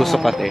Tusok ate.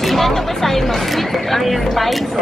Sino ito ba sa'yo mo? Sweet and spice.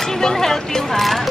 She will help you, ha?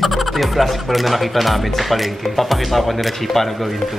Ito yung plastic balloon na nakita namin sa palengke. Papakita ko nila Chi paano gawin to.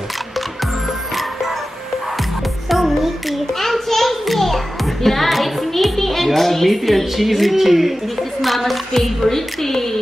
So meaty. And cheesy. Yeah, it's meaty and Yeah, cheesy. meaty and cheesy, Chi. This is Mama's favorite eh.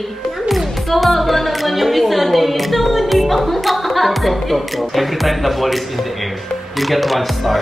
Kawawa naman yung isa dito. Hindi pa kumakain. Every time the ball is in the air, you get one star.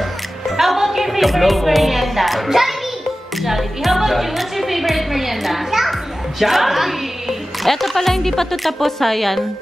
How about your favorite merienda? Jollibee. Jollibee. How about you? What's your favorite merienda? Jollibee. Jollibee. Ito pala hindi pa to tapos, Hayan.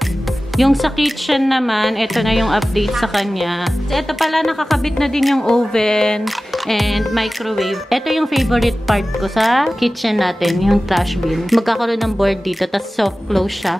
Yung sa kitchen naman, ito na yung update sa kanya. Ito pala, nakakabit na din yung oven and microwave. Ito yung favorite part ko sa kitchen natin, yung trash bin. Magkakaroon ng board dito, tapos soft close siya.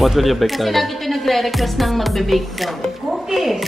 What will you bake Kasi lagi ito nagre-request ng magbe-bake daw. Cookies!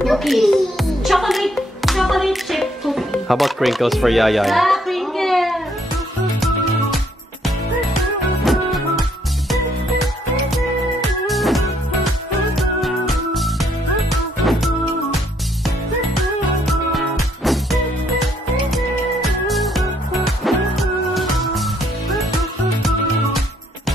Cookies! Chocolate, chocolate chip cookie. How about crinkles for Yaya?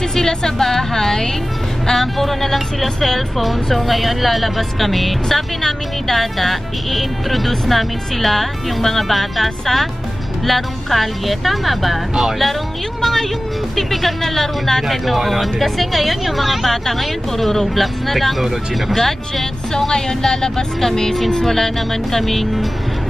Kasi sila sa bahay. Um, puro na lang sila cellphone. So, ngayon lalabas kami. Sabi namin ni Dada, i-introduce namin sila, yung mga bata, sa larong kalye. Tama ba? Larong, yung mga, yung typical na laro Yung natin noon. natin. Kasi ngayon, yung mga bata ngayon, puro Roblox na lang Technology kasi. gadgets. So ngayon lalabas kami since wala naman kaming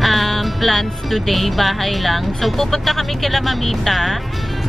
um, plans today, bahay lang. So pupunta kami kila Mamita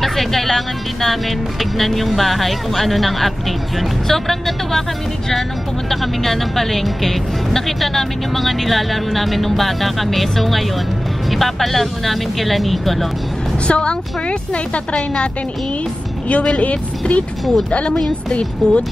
kasi kailangan din namin tignan yung bahay kung ano nang update yun. Sobrang natuwa kami ni Jan nung pumunta kami nga ng palengke. Nakita namin yung mga nilalaro namin nung bata kami. So ngayon, ipapalaro namin kila Nicolo. So ang first na itatry natin is you will eat street food. Alam mo yung street food?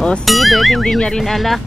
O si Beb, hindi niya rin alam.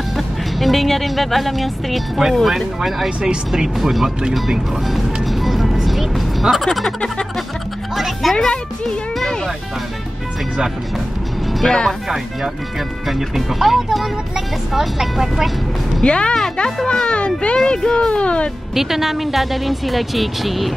hindi niya rin Beb alam yung street When, food. when, when I say street food, what do you think of? Street. oh, that's You're right, Chi, you're right. Right, darling. It's exactly that. Pero Yeah. what kind? Yeah, you can, can you think of Oh, any? the one with like the skulls, like quick, quick. Yeah, that one. Very good. Dito namin dadalhin sila Chichi.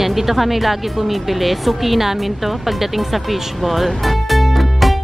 Yan, dito kami lagi bumibili. Suki namin to pagdating sa fishball.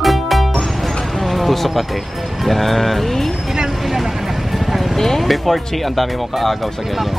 Oh. Tusok ate. Yan. Pwede. Before Chi, ang dami mong kaagaw sa ganyan.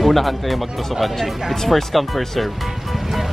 Unahan kayo magtusukan Chi. It's first come, first serve.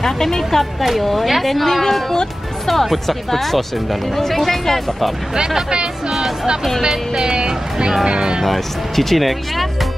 Ate, may cup kayo. And Yes, then we will put sauce, Put, sa, diba? put sauce in the, will put sauce. sa cup. 20 pesos, tapos Okay. 20. Like Yan, that. nice. Chichi next. Yes.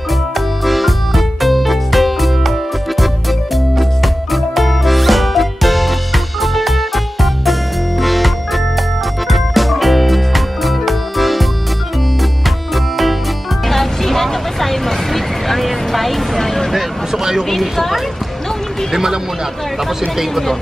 Tapos hintayin ko to.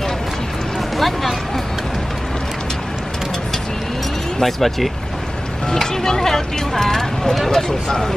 One lang. Nice ba, Chi? She will help you, ha? Wala suka.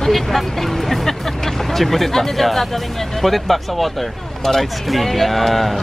Put it back there. Chi, put it back. Ano daw Yeah. gagawin niya doon? Put it back sa water para it's clean. Yan.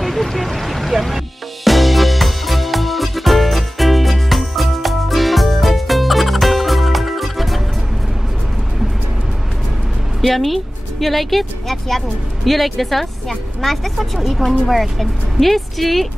Yummy? You like it? That's yummy. You like the sauce? Yeah. Ma, is this what you eat when you were a kid? Yes, Chi.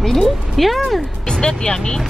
Really? Yeah. Is that yummy?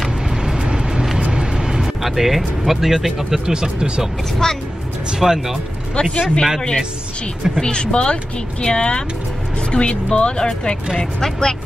Ate, what do you think of the tusok-tusok? It's fun. It's fun, no? What's it's your favorite? madness. Chi? Fish ball, kikiam, squid ball, or kwek-kwek? Quick, quick.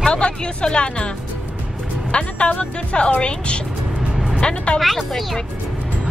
How about you, Solana? Ano tawag dun sa orange? Ano tawag sa kwek-kwek?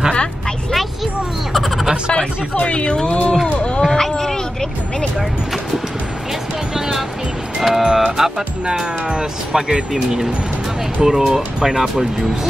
Ha? Spicy. Spicy umi. Ah, Spicy for you. Oh. I didn't really drink the vinegar. Yes, ko ito update. Ah, apat na spaghetti meal. Okay. Puro pineapple juice.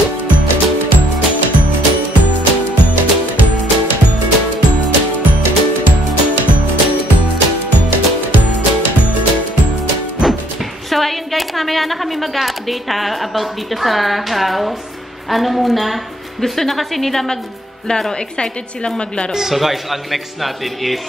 So, So, ayun guys, mamaya na kami mag-update ha, about dito sa house. Ano muna, gusto na kasi nila maglaro. Excited silang maglaro. So guys, ang next natin is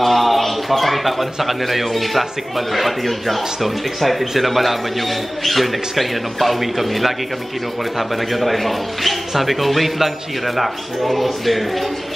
uh, papakita ko na sa kanila yung plastic balloon, pati yung jackstone. Excited sila malaman yung, yung next kanina nung pauwi kami. Lagi kami kinukulit habang nag-drive ako. Sabi ko, wait lang, Chi, relax. We're almost there.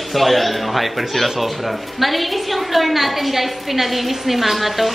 So ayan, you know, hyper sila sobra. Malinis yung floor natin guys. Pinalinis ni mama to.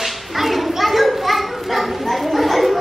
So, ito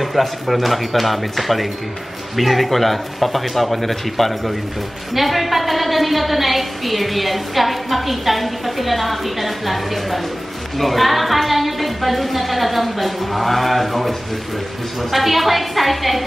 yung plastic balloon na nakita namin sa palengke. Binili ko na. Papakita ko nila, Chi, paano gawin to. Never pa talaga nila to na-experience. Kahit makita, hindi pa sila nakakita ng plastic balloon. No, Ah, akala niya big balloon na talagang balloon. Ah, no, it's different. This one's Pati ako excited.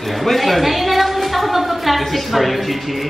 Yeah, wait, me- ngayon na lang ulit ako This magpa-plastic is for you, balloon. Chichi.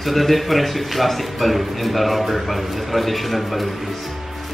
So the difference with plastic balloon and the rubber balloon, the traditional balloon is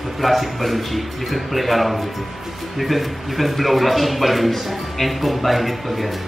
the plastic balloon, Chi, you can play around with it. You can you can blow lots of balloons and combine it together.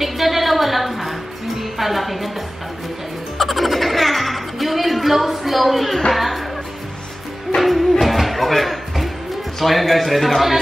Tigda dalawa lang ha. Hindi palaki na tapos tatlo kayo. You will blow slowly ha. Okay. So ayan guys, ready na kami.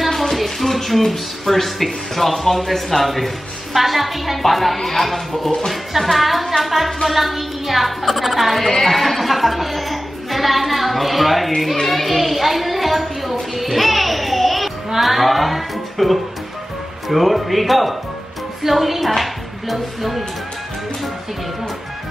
Two tubes per stick. So ang contest namin, Palakihan. palakihan ng buo. Saka dapat walang iiyak pag natalo. Wala na, No okay? crying. Okay, I will help you, okay? One. One, two, two, three, go! Slowly ha. Blow slowly. Sige, go.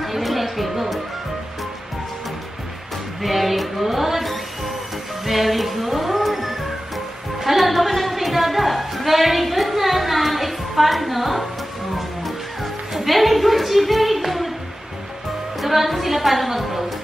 Help you, go. Very good. Very good. Hala, gawin na kay Dada. Very good, Nana. It's fun, no? Oh. Very good, Chi. Very good. Turuan mo sila paano mag-close,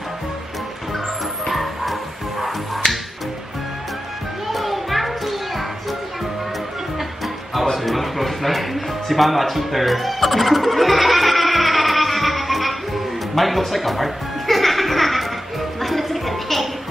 close na. Si Mama, cheater. Mine looks like a heart.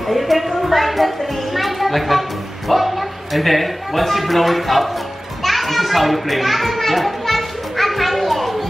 You can go back the tree. Like that. Oh. And then, once you blow it up, this is how you play with it. Yeah.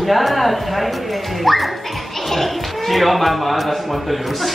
Yeah, try it. Chio, Mama doesn't want to lose.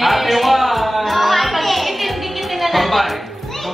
Ate, one!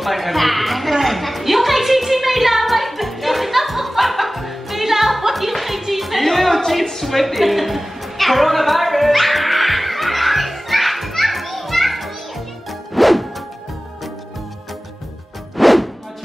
Combine everything. Yung kay Chichi may laway. may laway yung kay Chichi. You cheat sweating. Coronavirus.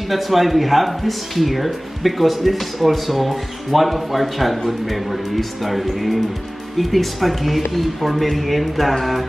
That's why we have this here because this is also one of our childhood memories, darling. Eating spaghetti for merienda.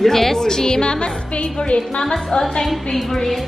Yeah, Yes, go, Chi. open Mama's favorite, Mama's all-time favorite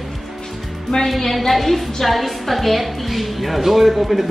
merienda is Jolly Spaghetti. Yeah, go ahead, open it.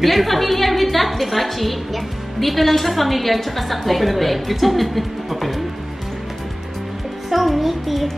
Get You're familiar with that, di ba, Chi? Yeah. Dito lang siya familiar, tsaka sa Open it, kwek darling. It's open. Open it. It's so meaty.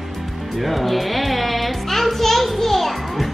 Yeah. Yes. And cheesy.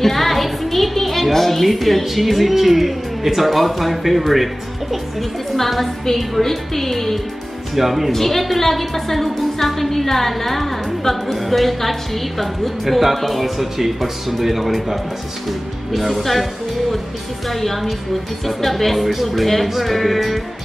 Yeah, it's meaty and yeah, cheesy. meaty and cheesy cheese. It's our all-time favorite. It is. This is Mama's favorite eh. Yummy, no? Chi, eto lagi pasalubong sa akin ni Lala. Pag good girl ka, Chi. Pag good boy. And Tata also, Chi, pag susunduin ako ni Tata sa school. This is our food. This is our yummy food. This is the would best food ever.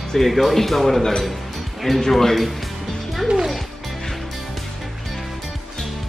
Sige, go eat na muna, darling. Enjoy.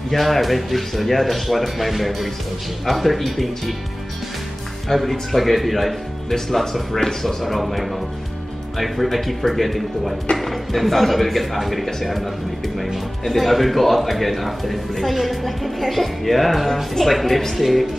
Yeah, red lips. So yeah, that's one of my memories also. After eating Chi, I will eat spaghetti, right? There's lots of red sauce around my mouth. I, for, I keep forgetting to wipe. Then Tata will get angry kasi I'm not wiping my mouth. And then I will go out again after and So play. you look like a girl. Yeah, it's like lipstick.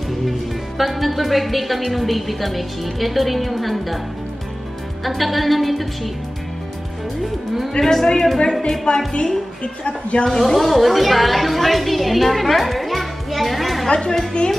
Pag nagbe-birthday kami nung baby kami, Chi, ito rin yung handa. Ang tagal na nito, Chi. Mm. Remember your birthday party? It's at Jollibee. Oo, Oh, di ba? yeah, Nung birthday, do you Remember? remember? Yeah. Yeah. Yeah. What's your theme?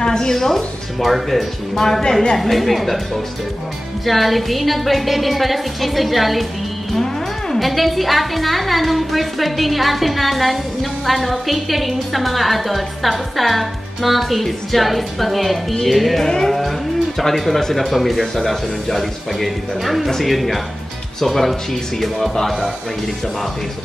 Uh, heroes? It's Marvel, Chi. Marvel, yeah. I make that poster. Jollibee. Nag-birthday din pala si Chi sa Jollibee. Mm. And then si Ate Nana, nung first birthday ni Ate Nana, nung ano, catering sa mga adults, tapos sa mga kids, Kids Jolly. Spaghetti. Yeah! Tsaka dito lang sila familiar sa lasa ng Jolly Spaghetti talaga. Yum. Kasi yun nga, sobrang cheesy yung mga bata, mahilig sa mga queso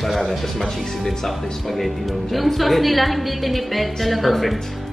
talaga. Tapos ma-cheesy din yung spaghetti ng Jolly Yung sauce nila hindi tinipid, talagang Perfect.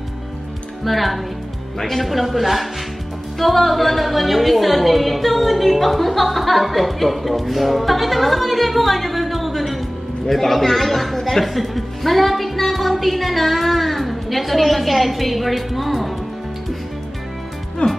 Marami. Nice. Kaya na pulang-pula. Kawawa naman yung isa dito, hindi pa kumakain. Pakita mo sa kanila yung mukha niya, pero ako ganun. Na, want noodles? Malapit na, konti na lang. Ito rin magiging favorite mo. Hmm.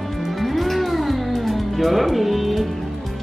Mm. Yummy!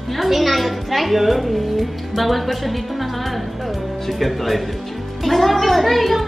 Yummy. To try? Yummy! Bawal pa siya dito, mahal. Chicken try Malapit na, ilang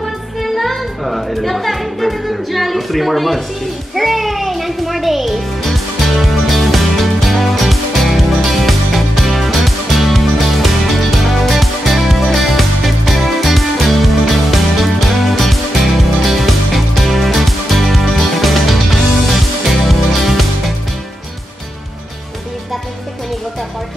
lang. Ah, ilan Kakain months? ka na ng Jolly Oh, three more months, Spaghetti. Chi. Hooray! 90 more days.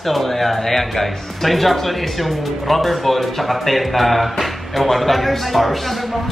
Jackstone, ayan, ayan guys. So yung Jackstone is yung rubber ball tsaka 10 na, ewan ko ano tawag yung stars.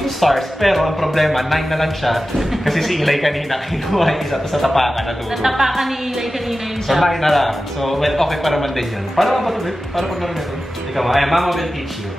Yung stars. Pero ang problema, 9 na lang siya. Kasi si Eli kanina kinuha yung isa to sa tapakan na dulo. Natapakan ni Eli kanina yung So siya. 9 na lang. So well, okay pa naman din yun. Paano ba ito, babe? Paano pag naman ito? Ikaw, ayan, mama will teach you.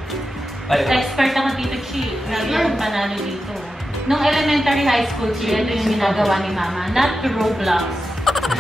Ay. Expert ako Tito Chi. Lagi akong panalo dito. Nung elementary high school, Chi, ito yung ginagawa ni Mama. Not Roblox.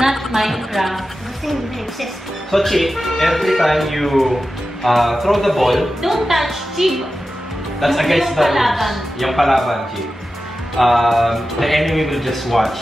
Not Minecraft. Same exist. So Chi, every time you uh, throw the ball, Don't touch, Chi. That's Yung against the palaban. rules. Yung palaban, Chi. Um, the enemy will just watch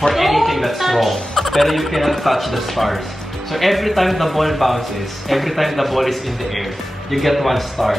for Don't anything that's touch. wrong. Pero you cannot touch the stars. So every time the ball bounces, every time the ball is in the air, you get one star.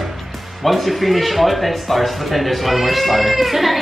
Once you finish all 10 stars, pretend there's one more star,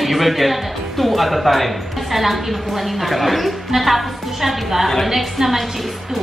you will get two at a time. Isa lang kinukuha ni Mama. lang. Natapos ko siya, di ba? Ilan? next naman, Chi is 2.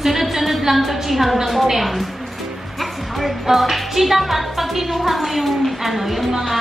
Sunod-sunod lang to, Chi, hanggang 10. That's hard. Oh, Chi, dapat pag kinuha mo yung, ano, yung mga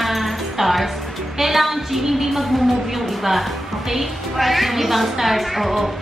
stars, kailangan, Chi, hindi mag-move yung iba. Okay? Yung ibang stars, oo.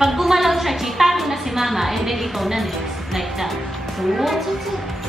Pag gumalaw siya, Chi, talo na si Mama, and then ikaw na next. Like that. Two.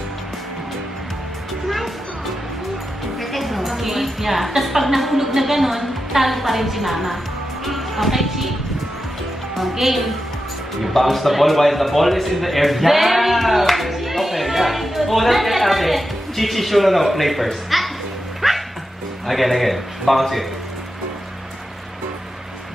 Okay? Yeah. Tapos pag nahulog na ganun, talo pa rin si Mama. Okay, Chi? Okay. You bounce the ball while the ball is in the air. Very Yeah! good, Chi. Okay, Very yeah. good. Oh, that's it, ate. yet. Chichi, sure no, play first. Again, again. Bounce it.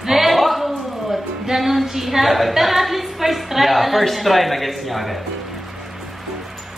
Very Oo. good. Ganon, Chi, ha? Yeah, like Pero at least first try, Yeah, first try na gets niya agad.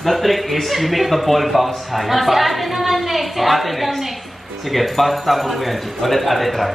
The trick is you make the ball bounce higher. Oh, si ate naman next. Si Oh, ate ate next. next. Sige, basta tapos mo yan, Chi. O, let ate try.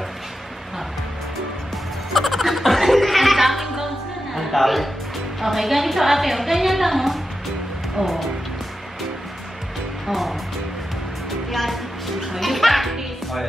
Oh. Ang daming bounce na na. Ang tawag. Okay, ganito ate. O, ganyan lang, oh. Oh. Oh. Yeah. Oh, you practice. Okay.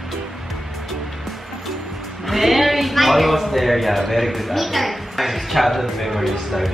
Very good. Almost there, yeah. Very good. Me ate. turn. Childhood memories tayo.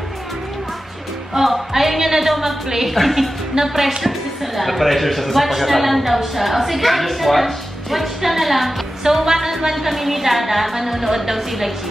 Oh, ayaw niya na daw mag-play. Na-pressure si Solan. Na-pressure siya sa Watch na pagkatapos. lang daw siya. O sige, isa na. watch. Watch ka na lang. So, one-on-one kami ni Dada. Manonood daw sila, Chi.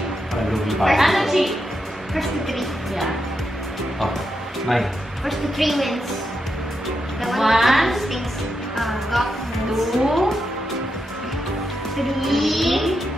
Ano, Chi? First to three. Yeah. Oh, nine. First to three wins. The one, One. things uh, got Two. three, four,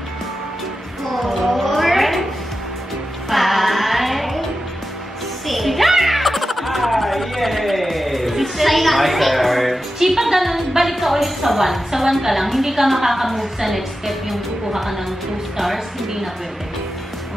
sa one. Sa one ka lang. Hindi ka makakamove sa next step yung kukuha ka ng two stars. Hindi na pwede.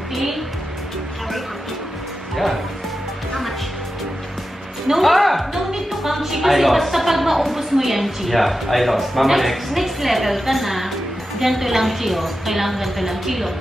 Okay? Yeah. How much? No, Ah! no need to count, Chi. Kasi basta pag maubos mo yan, Chi. Yeah, I lost. Mama next, next. next level ka na. Ganito lang, Chi, oh. Kailangan ganito lang, Chi, oh.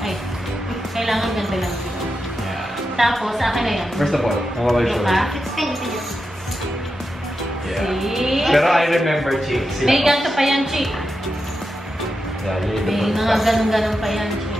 Ay, kailangan ganito lang, Chi. oh. Tapos, sa akin na yan. First of all, ka. you. If it's ten, you can just. Yeah. See? Pero I remember, Chi. Sila May ganito pa yan, Chi. Yeah, yun May mga ganun-ganun pa yan, Chi.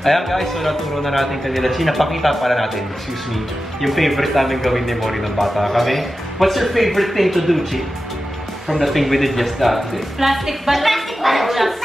Ayan guys, so naturo na natin kanila. Chi, napakita pala natin, excuse me, yung favorite namin gawin ni Mori ng bata kami. What's your favorite thing to do, Chi? From the thing we did just today. Plastic balloons. Plastic balloons.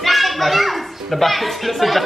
Plastic balloons. The bakit sila sa?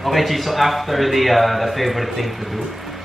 Okay, Chi, so after the uh, the favorite thing to do,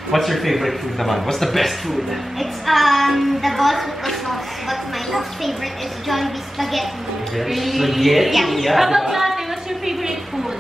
what's your favorite food naman? What's the best food? It's um the balls with the sauce, but my most favorite is Jollibee spaghetti. Really? Spaghetti, Yeah. yeah, How about diba? Latte? What's your favorite food?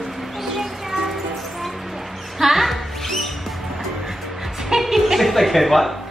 Ha? Say it again, what?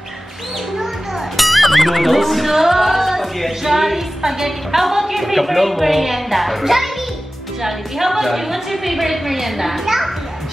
Noodles. Noodles. Spaghetti. Jolly spaghetti. How about your favorite Pagka-blow mo. merienda? Jollibee. Jollibee. How about you? What's your favorite merienda?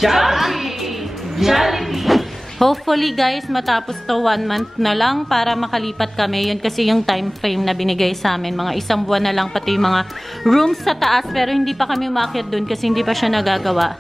Jollibee! Jollibee! Hopefully guys, matapos to one month na lang para makalipat kami. Yun kasi yung time frame na binigay sa amin. Mga isang buwan na lang pati yung mga rooms sa taas. Pero hindi pa kami umakyat dun kasi hindi pa siya nagagawa.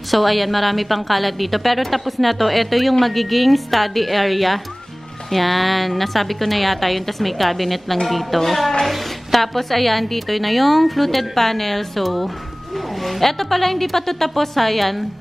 So ayan, marami pang kalat dito. Pero tapos na to. Ito yung magiging study area. Yan, nasabi ko na yata yun. Tapos may cabinet lang dito. Tapos ayan, dito na yung fluted panel. So, eto pala hindi pa to tapos. Ayan.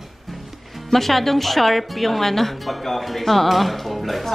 Masyadong sharp yung ano. Pagka-place Oo. lights.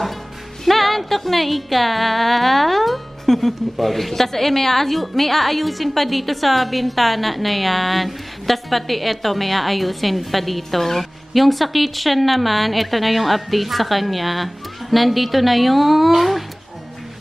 Naantok na ikaw? Tapos eh, may, aayu may aayusin pa dito sa bintana na yan. Tapos pati ito, may aayusin pa dito. Yung sa kitchen naman, ito na yung update sa kanya. Nandito na yung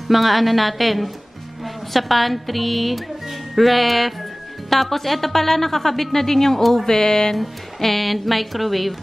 mga ano natin. Sa pantry, ref. Tapos ito pala, nakakabit na din yung oven and microwave.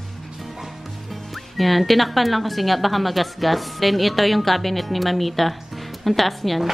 Yan, tinakpan lang kasi nga baka magasgas. Then ito yung cabinet ni Mamita. Ang taas niyan.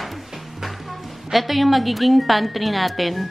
Ito yung magiging pantry natin.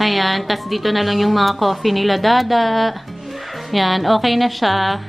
Ayan, tas dito na lang yung mga coffee nila dada. Yan, okay na siya.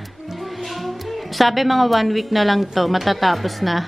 Sabi mga one week na lang to, matatapos na.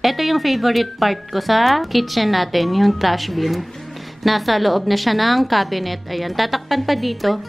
Ito yung favorite part ko sa kitchen natin, yung trash bin. Nasa loob na siya ng cabinet. Ayan, tatakpan pa dito.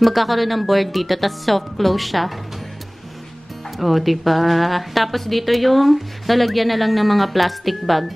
Magkakaroon ng board dito, tas soft close siya. O, oh, diba? Tapos dito yung lalagyan na lang ng mga plastic bag.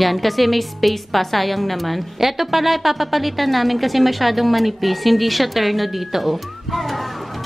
Yan, kasi may space pa, sayang naman. Ito pala, ipapapalitan namin kasi masyadong manipis. Hindi siya terno dito, oh.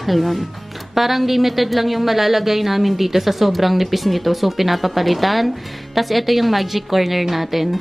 Ayun. Parang limited lang yung malalagay namin dito sa sobrang nipis nito. So, pinapapalitan. Tapos, ito yung magic corner natin.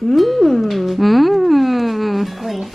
Mmm. Mmm. Wait.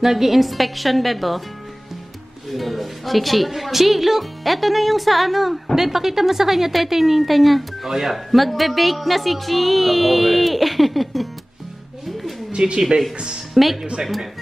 Nag-inspection, bebo. Si Chi. Chi, look! Ito na yung sa ano. Beb, pakita mo sa kanya. Tete, hinihintay niya. Oh yeah. Magbe-bake na si Chi! Chichi Bakes. Make- new segment.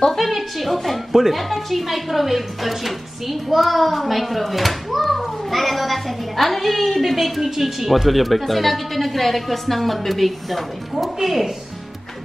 open it, Chi. Open. Pull it. Ito, Chi, microwave to, Chi. See? Whoa. Microwave. Whoa. I didn't know that's a video. Ano i-bake ni Chi, Chi? What will you bake, Kasi lagi ito nagre-request ng magbe-bake daw eh. Cookies.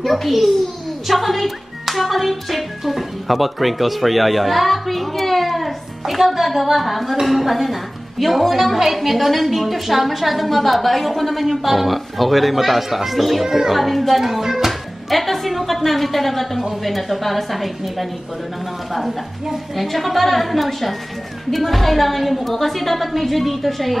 Cookies. Chocolate. Chocolate chip cookie. How about crinkles for Yaya? Ah, crinkles! Ikaw gagawa ha, marunong ka nun ha. Yung unang height nito, nandito siya, masyadong mababa. Ayoko naman yung parang... Nga. Okay na yung mataas-taas na Hindi konti. yung kaming ganun. Eto, sinukat namin talaga tong oven na to para sa height nila Nicolo ng mga bata. Yan, tsaka para ano lang siya. Hindi mo na kailangan yung muko kasi dapat medyo dito siya eh.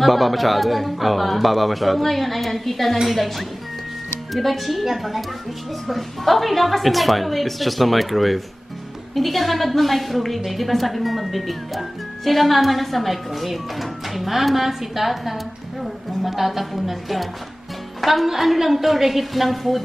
Baba masyado eh. Oo, baba masyado. So ngayon, ayan, kita na nila Chi. Di ba Chi? Yeah, but I can't reach this one. Okay lang kasi It's fine. microwave It's to, just Chi. a microwave. Hindi ka naman magma-microwave eh. Di ba sabi mo magbe-bake ka? Sila mama na sa microwave. Si mama, si tata. Kung matatapunan ka. Pang ano lang to, rehit ng food.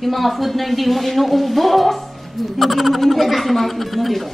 Yung mga food na hindi mo inuubos. hindi mo inuubos yung mga food mo, di ba?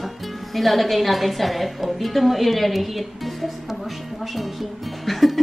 Nilalagay natin sa ref. O, dito mo i-reheat. This like a washing machine.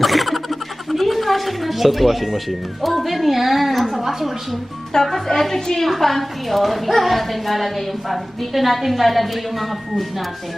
Hindi yung washing machine. Sa washing machine. Oven yan. That's a washing machine. Tapos, eto siya yung pantry, oh. Dito natin lalagay yung pantry. Dito natin lalagay yung mga food natin.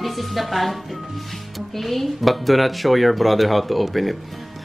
This is the pantry. Okay? But do not show your brother how to open it.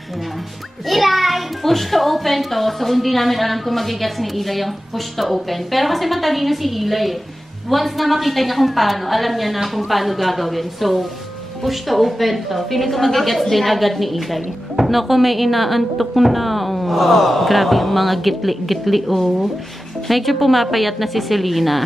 Yeah. Eli! Push to open to. So, hindi namin alam kung magigets ni Ilay yung push to open. Pero kasi matalino si Ilay eh. Once na makita niya kung paano, alam niya na kung paano gagawin. So, push to open to. Feeling ko magigets din agad ni Ilay. Naku, may inaantok na. Oh. Grabe yung mga gitli-gitli. Oh. Medyo pumapayat na si Selena.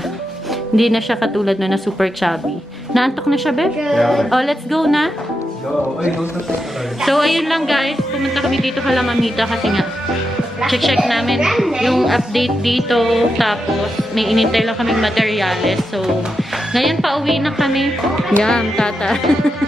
Hindi na siya katulad na na super chubby. Naantok na siya, Beb? Oh, let's go na. So, ayun lang guys. Pumunta kami dito kala Mamita kasi nga check-check namin yung update dito. Tapos, may inintay lang kaming materyales. So, ngayon pa uwi na kami. Yum, tata.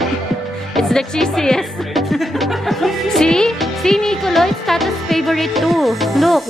it's the cheesiest. See? See, Nicolo? It's tata's favorite too. Look.